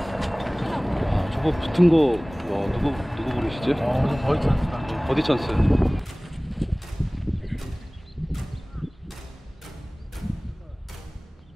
아, 저거 붙은 거 와, 누구 누구 부르시지? 어, 거의 찬스다. 버디 찬스.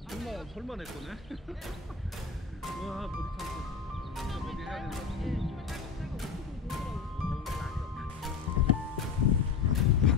설마 설마 낼 거네? 와 버디 찬스. 버디 해야 된다.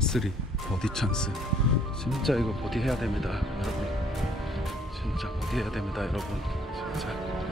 3 버디 찬스. 진짜 이거 버디 해야 됩니다, 여러분. 진짜 버디 해야 됩니다, 여러분. 진짜.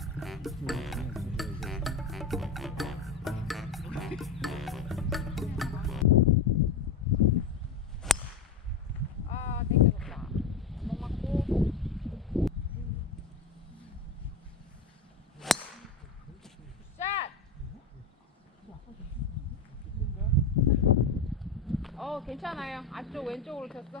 괜찮아요. 앞쪽 왼쪽으로 쳤어.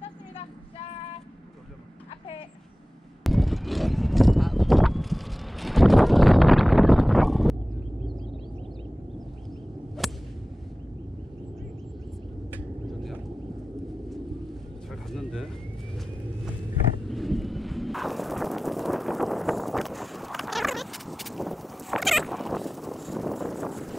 괜찮습니다. 자, 앞에. 잘 갔는데.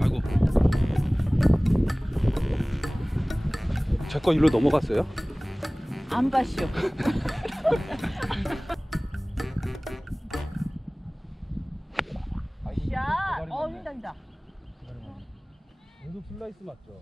아이고. 제거 일로 넘어갔어요? 안 봤쇼. 야, 어, 인다, 인다. 공도 슬라이스 맞죠?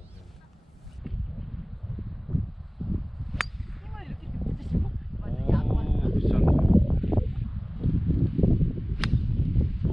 힘을 이렇게 붙이시고. 완전 야구하는 오, 비싼.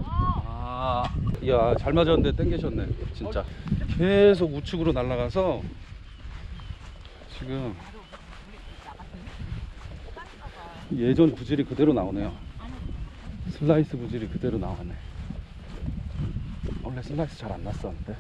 아, 야, 잘 맞았는데 땡기셨네, 진짜. 계속 우측으로 날아가서 지금 예전 구질이 그대로 나오네요. 슬라이스 구질이 그대로 나왔네. 원래 슬라이스 잘 안 났었는데.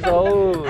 나이스 아웃.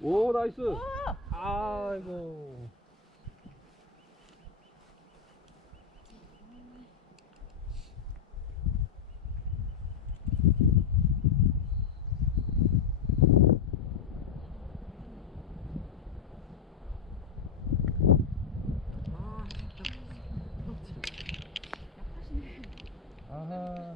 오 나이스.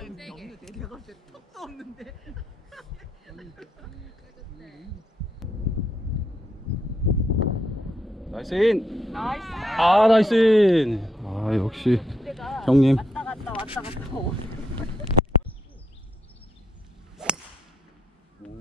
안 타고 있는데 없는데 내가 볼 때 턱도 없는데. nice in. nice. 아 nice in. 아 역시 형님. 왔다 갔다 왔다 갔다 하고.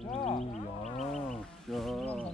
오, 야, 야.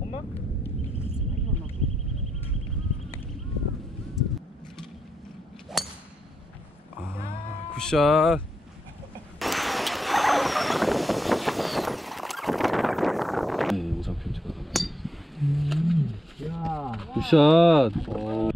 엄마? 아, 굿샷. 네, 영상 편집. 야. 굿샷. 어.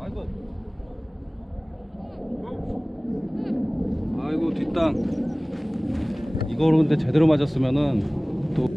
아이고. 아이고 뒷 땅. 이거로 근데 제대로 맞았으면은 또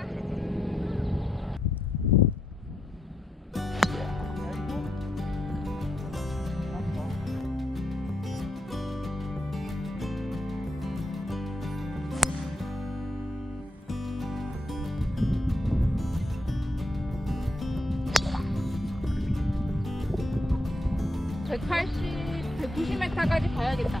가야겠다.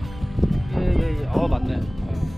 예예예. 아 맞네. 어.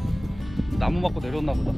나무 맞고 내렸나 보다.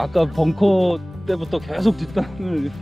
아까 벙커 때부터 계속 뒷땅을 이렇게.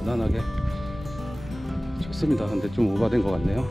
무난하게 쳤습니다. 근데 좀 오버된 것 같네요.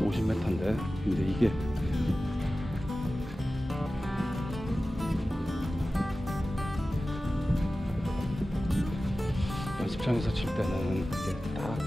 50m인데 근데 이게 연습장에서 칠 때는 이게 딱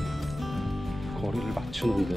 거리를 맞추는데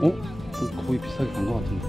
어? 좀 거의 비슷하게 간 것 같은데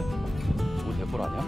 뭐 내볼 아니야?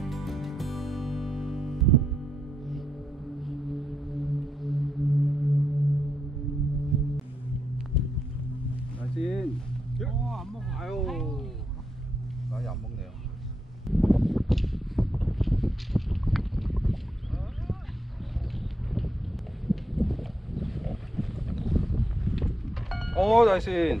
어 nice.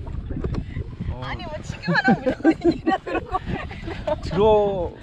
아니 뭐 지금 하나 물건이라 그러고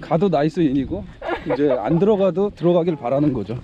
들어가도 nice in이고 이제 안 들어가도 들어가길 바라는 거죠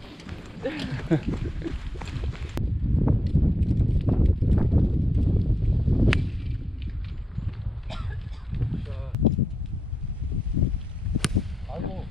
아이고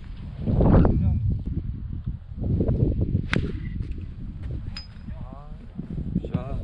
그냥 아, 샷.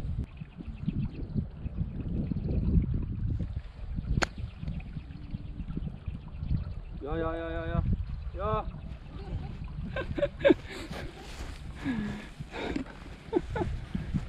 야야야야야. 야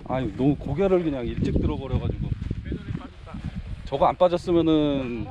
아유 너무 고개를 그냥 일찍 들어버려가지고. 저거 안 빠졌으면은.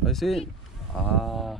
나이스. 아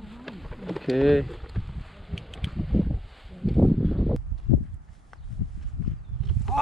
오케이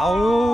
아우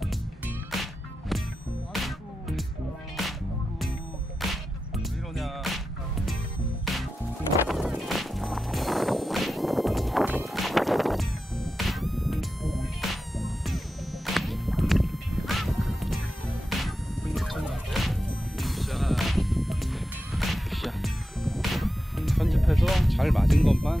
자. 편집해서 잘 맞은 것만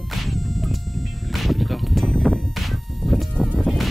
올리겠습니다.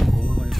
너무 많이.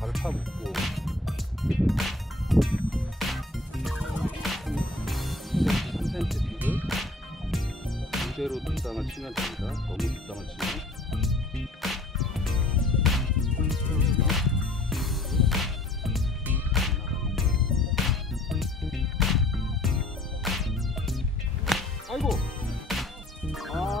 발을 파 묶고 3cm 뒤를 그대로 뒷땅을 치면 됩니다. 너무 뒷땅을 치면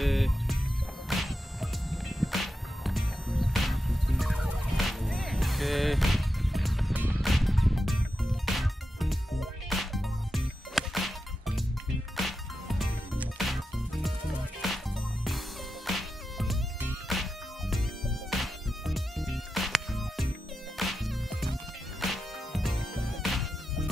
오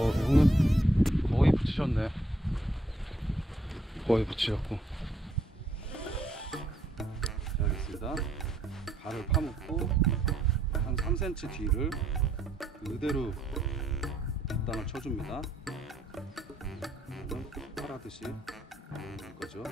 어우, 형님 거의 붙이셨네. 거의 붙이셨고. 자, 알겠습니다. 발을 파묻고 한 3cm 뒤를 그대로 뒷땅을 쳐줍니다. 팔하듯이 할 거죠.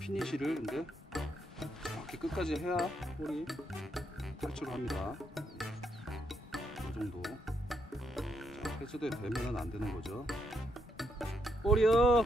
피니시를 근데 정확히 끝까지 해야 볼이 탈출합니다. 이 정도. 자, 해저대 되면은 안 되는 거죠. 볼이요.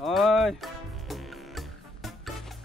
아이.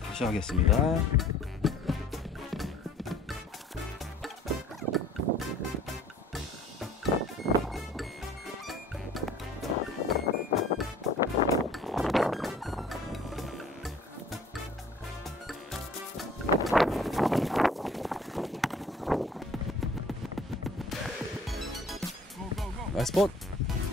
다시 하겠습니다.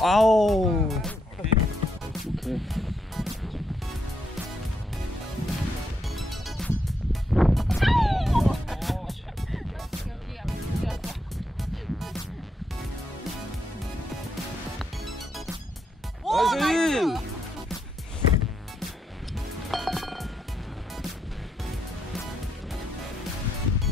아우. 오케이.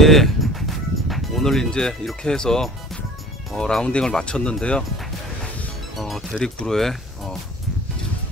예, 오늘 이제 이렇게 해서 어, 라운딩을 마쳤는데요. 어, 대릭 브로의 어,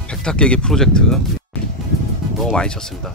백타 깨기 프로젝트 너무 많이 쳤습니다.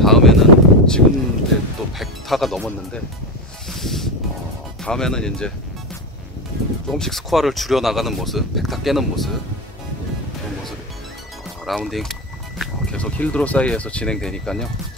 다음에는 지금 이제 또 100타가 넘었는데 어, 다음에는 이제 조금씩 스코어를 줄여 나가는 모습, 100타 깨는 모습 그런 모습 어, 라운딩 어, 계속 힐드로 사이에서 진행되니까요.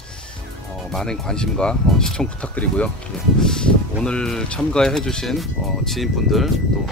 어, 많은 관심과 어, 시청 부탁드리고요. 예. 오늘 참가해 주신 어, 지인분들 또 어,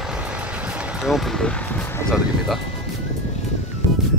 회원분들 감사드립니다.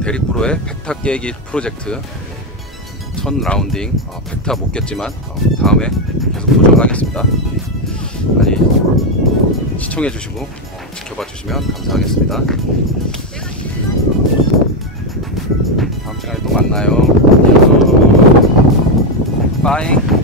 대리프로의 백타 깨기 프로젝트 첫 라운딩 어, 백타 못 깼지만 어, 다음에 계속 도전하겠습니다. 예. 많이 시청해 주시고 어, 지켜봐 주시면 감사하겠습니다. 다음 시간에 또 만나요. 빠잉.